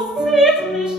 O zieht mich